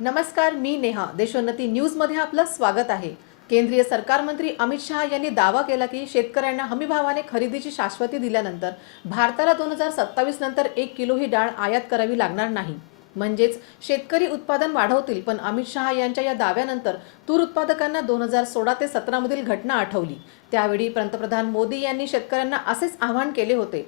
नमस्कार मी नेहा. देशोन्नती न्यूजमध्ये आपलं स्वागत आहे. केंद्रीय सरकार मंत्री अमित शहा यांनी दावा केला की शेतकऱ्यांना हमीभावाने खरेदीची शाश्वती दिल्यानंतर भारताला दोन हजार सत्तावीस नंतर एक किलो ही डाळ आयात करावी लागणार नाही. म्हणजेच शेतकरी उत्पादन वाढवतील पण अमित शहा यांच्या या दाव्यानंतर तूर उत्पादकांना दोन हजार सोळा ते सतरामधील घटना आठवली. त्यावेळी पंतप्रधान मोदी यांनी शेतकऱ्यांना असेच आवाहन केले होते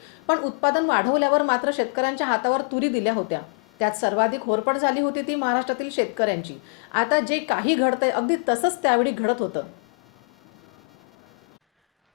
पण उत्पादन वाढवल्यावर मात्र शेतकऱ्यांच्या हातावर तुरी दिल्या होत्या. त्यात सर्वाधिक होरपड झाली होती ती महाराष्ट्रातील शेतकऱ्यांची. आता जे काही घडतंय अगदी तसंच त्यावेळी घडत होतं.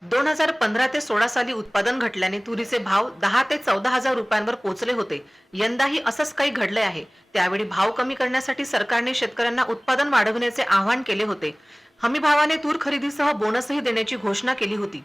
दोन हजार पंधरा ते सोळा साली उत्पादन घटल्याने तुरीचे भाव दहा ते चौदा हजार रुपयांवर पोहोचले होते. यंदाही असंच काही घडले आहे. त्यावेळी भाव कमी करण्यासाठी सरकारने शेतकऱ्यांना उत्पादन वाढवण्याचे आवाहन केले होते. हमी भावाने तूर खरेदीसह बोनसही देण्याची घोषणा केली होती.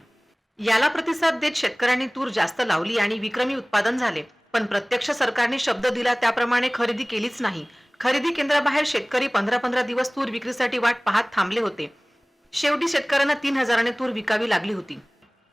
याला प्रतिसाद देत शेतकऱ्यांनी तूर जास्त लावली आणि विक्रमी उत्पादन झाले. पण प्रत्यक्ष सरकारने शब्द दिला त्याप्रमाणे खरेदी केलीच नाही. खरेदी केंद्राबाहेर शेतकरी पंधरा पंधरा दिवस तूर विक्रीसाठी वाट पाहत थांबले होते. शेवटी शेतकऱ्यांना तीन हजाराने तूर विकावी लागली होती.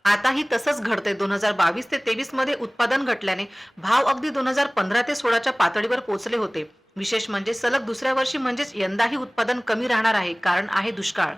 आताही तसंच घडतंय. दोन हजार बावीस ते तेवीसमध्ये उत्पादन घटल्याने भाव अगदी दोन हजार पंधरा ते सोळाच्या पातळीवर पोहोचले होते. विशेष म्हणजे सलग दुसऱ्या वर्षी म्हणजेच यंदाही उत्पादन कमी राहणार आहे. कारण आहे दुष्काळ.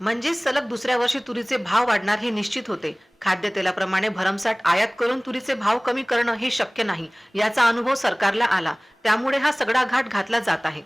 म्हणजेच सलग दुसऱ्या वर्षी तुरीचे भाव वाढणार हे निश्चित होते. खाद्यतेलाप्रमाणे भरमसाठ आयात करून तुरीचे भाव कमी करणं हे शक्य नाही याचा अनुभव सरकारला आला. त्यामुळे हा सगळा घाट घातला जात आहे.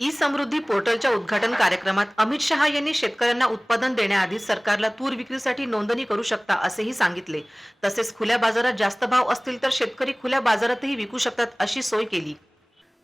ई समृद्धी पोर्टलच्या उद्घाटन कार्यक्रमात अमित शहा यांनी शेतकऱ्यांना उत्पादन देण्याआधी सरकारला तूर विक्रीसाठी नोंदणी करू शकता असेही सांगितले. तसेच खुल्या बाजारात जास्त भाव असतील तर शेतकरी खुल्या बाजारातही विकू शकतात अशी सोय केली.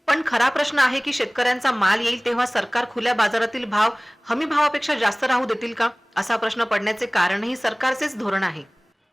पण खरा प्रश्न आहे की शेतकऱ्यांचा माल येईल तेव्हा सरकार खुल्या बाजारातील भाव हमी भावापेक्षा जास्त राहू देतील का? असा प्रश्न पडण्याचे कारणही सरकारचेच धोरण आहे.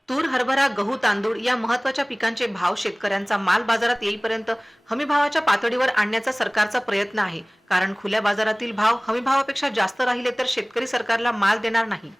तूर हरभरा गहू तांदूळ या महत्त्वाच्या पिकांचे भाव शेतकऱ्यांचा माल बाजारात येईपर्यंत हमी भावाच्या पातळीवर आणण्याचा सरकारचा प्रयत्न आहे. कारण खुल्या बाजारातील भाव हमी भावापेक्षा जास्त राहिले तर शेतकरी सरकारला माल देणार नाही.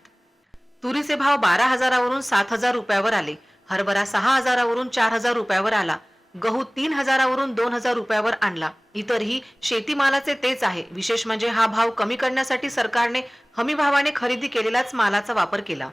तुरीचे भाव बारा हजारावरून सात हजार रुपयावर आले. हरभरा सहा हजारावरून चार हजार रुपयावर आला. गहू तीन हजारावरून दोन हजार रुपयावर आणला. इतरही शेतीमालाचे तेच आहे. विशेष म्हणजे हा भाव कमी करण्यासाठी सरकारने हमी भावाने खरेदी केलेलाच मालाचा वापर केला.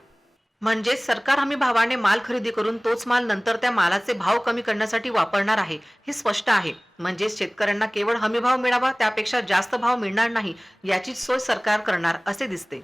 म्हणजेच सरकार हमी भावाने माल खरेदी करून तोच माल नंतर त्या मालाचे भाव कमी करण्यासाठी वापरणार आहे हे स्पष्ट आहे. म्हणजेच शेतकऱ्यांना केवळ हमी भाव मिळावा त्यापेक्षा जास्त भाव मिळणार नाही याची सोय सरकार करणार असे दिसते.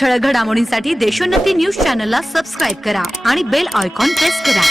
ठळक घडामोडींसाठी देशोन्नती न्यूज चॅनलला सबस्क्राईब करा आणि बेल आयकॉन प्रेस करा.